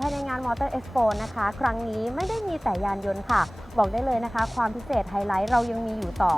ภายในงาน Motor Expo นะคะ ครั้งนี้ไม่ได้มีแต่ยานยนต์ค่ะ บอกได้เลยนะคะ ความพิเศษไฮไลท์เรายังมีอยู่ต่อ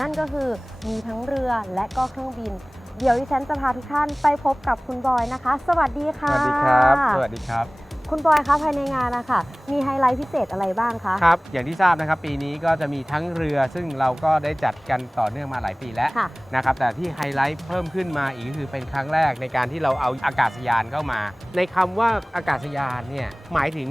นั่นก็คือมีทั้งเรือและก็เครื่องบิน เดี๋ยวดิฉันจะพาทุกท่านไปพบกับคุณบอยนะคะ สวัสดีค่ะวัสดีครับ สวัสดีครับ คุณบอยคะภายในงานนะคะมีไฮไลท์พิเศษอะไรบ้างคะ ครับ อย่างที่ทราบนะครับปีนี้ก็จะมีทั้งเรือซึ่งเราก็ได้จัดกันต่อเนื่องมาหลายปีแล้วค่ะ นะครับแต่ที่ไฮไลท์เพิ่มขึ้นมาอีกก็คือเป็นครั้งแรกในการที่เราเอาอากาศยานเข้ามา ในคำว่าอากาศยานเนี่ยหมายถึง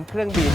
เครื่องบิน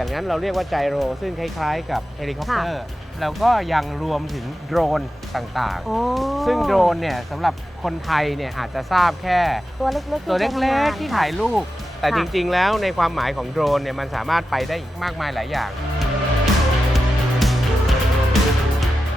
อย่างนั้นเราเรียกว่าไจโร ซึ่งคล้ายๆ กับเฮลิคอปเตอร์แล้วก็ยังรวมถึงโดรนต่างโอ้ๆซึ่งโดรนเนี่ยสำหรับคนไทยเนี่ยอาจจะทราบแค่ ตัวเล็กๆตัวใช้ทำเล็งกนๆที่ค่ะถ่ายรูป แต่ค่ะจริงๆ แล้วในความหมายของโดรนเนี่ยมันสามารถไปได้อีกมากมายหลายอย่าง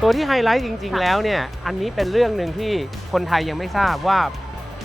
ตัวที่ไฮไลท์จริง ๆ แล้วเนี่ยอันนี้เป็นเรื่องหนึ่งที่คนไทยยังไม่ทราบว่า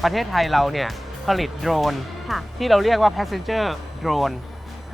ประเทศไทยเราเนี่ยผลิตโดรนค่ะที่เราเรียกว่า passenger drone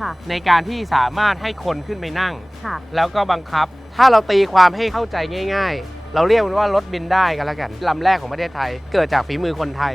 ค่ะ ในการที่สามารถให้คนขึ้นไปนั่ง ค่ะ แล้วก็บังคับ ถ้าเราตีความให้เข้าใจง่าย ๆ เราเรียกมันว่ารถบินได้กันแล้วกันลำแรกของประเทศไทย เกิดจากฝีมือคนไทย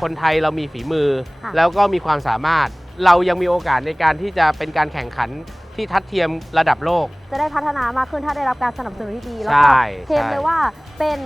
คนไทยเรามีฝีมือ ค่ะ แล้วก็มีความสามารถ เรายังมีโอกาสในการที่จะเป็นการแข่งขันที่ทัดเทียมระดับโลก จะได้พัฒนามากขึ้นถ้าได้รับการสนับสนุนที่ดี แล้วใช่ก็เคลมใช่ เลยว่าเป็น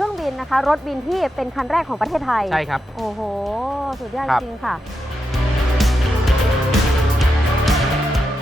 เครื่องบินนะคะ รถบินที่เป็นคันแรกของประเทศไทย ใช่ครับ โอ้โห สุดยอดครับ จริงๆค่ะ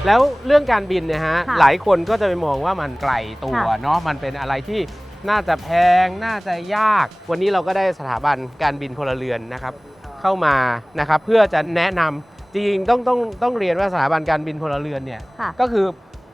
แล้วเรื่องการบินเนี่ยฮะค่ะหลายคนก็จะไปมองว่ามันไกลตัวค่ะ เนาะมันเป็นอะไรที่น่าจะแพงน่าจะยาก วันนี้เราก็ได้สถาบันการบินพลเรือนนะครับ เข้ามานะครับเพื่อจะแนะนำจริงๆต้องต้องต้องเรียนว่าสถาบันการบินพลเรือนเนี่ยค่ะ ก็คือ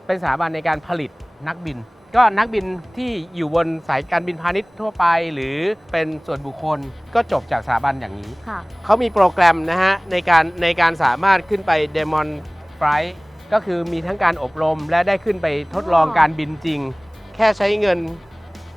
เป็นสถาบันในการผลิตนักบิน ก็นักบินที่อยู่บนสายการบินพาณิชย์ทั่วไป หรือเป็นส่วนบุคคลก็จบจากสถาบันอย่างนี้ ค่ะ เขามีโปรแกรมนะฮะในการในการสามารถขึ้นไปเดมอนไฟล์ก็คือมีทั้งการอบรมและได้ขึ้นไปทดลองอ๋อ การบินจริง แค่ใช้เงิน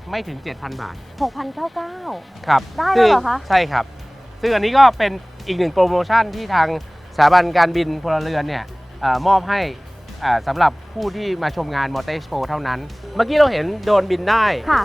ไม่ถึง 7,000 บาท 6,099 ครับได้เลยเหรอคะซึ่งใช่ครับ ซึ่งอันนี้ก็เป็นอีกหนึ่งโปรโมชั่นที่ทางสถาบันการบินพลเรือนเนี่ยเออมอบให้อ่า สำหรับผู้ที่มาชมงานมอเตอร์ p โ o เท่านั้น เมื่อกี้เราเห็นโดรนบินได้ ค่ะ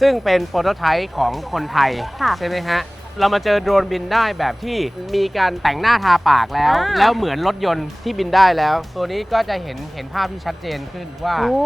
ซึ่งเป็นโปรโตไทป์ของคนไทย ค่ะ ใช่ไหมฮะ เรามาเจอโดรนบินได้แบบที่มีการแต่งหน้าทาปากแล้ว อ่า แล้วเหมือนรถยนต์ที่บินได้แล้ว ตัวนี้ก็จะเห็นเห็นภาพที่ชัดเจนขึ้นว่า โอ้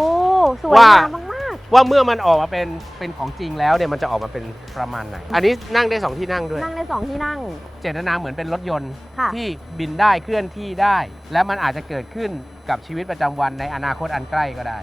สวยว่า งามมากว่าเมื่อมันออกมาเป็นเป็นของจริงแล้วเนี่ยมันจะออกมาเป็นประมาณไหน อันนี้นั่งได้2ที่นั่งด้วย ๆ นั่งในสองที่นั่ง เจตนาเหมือนเป็นรถยนต์ ค่ะ ที่บินได้เคลื่อนที่ได้ และมันอาจจะเกิดขึ้น กับชีวิตประจำวันในอนาคตอันใกล้ก็ได้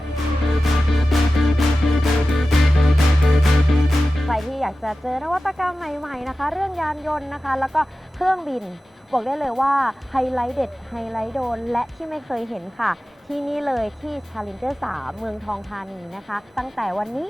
ใครที่อยากจะเจอนวัตกรรมใหม่ๆนะคะ เรื่องยานยนต์นะคะ แล้วก็เครื่องบิน บอกได้เลยว่าไฮไลท์เด็ดไฮไลท์โดน และที่ไม่เคยเห็นค่ะ ที่นี่เลยที่ Challenger 3 เมืองทองธานีนะคะ ตั้งแต่วันนี้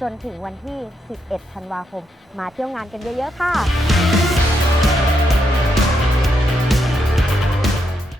จนถึงวันที่ 11 ธันวาคม มาเที่ยวงานกันเยอะ ๆ ค่ะ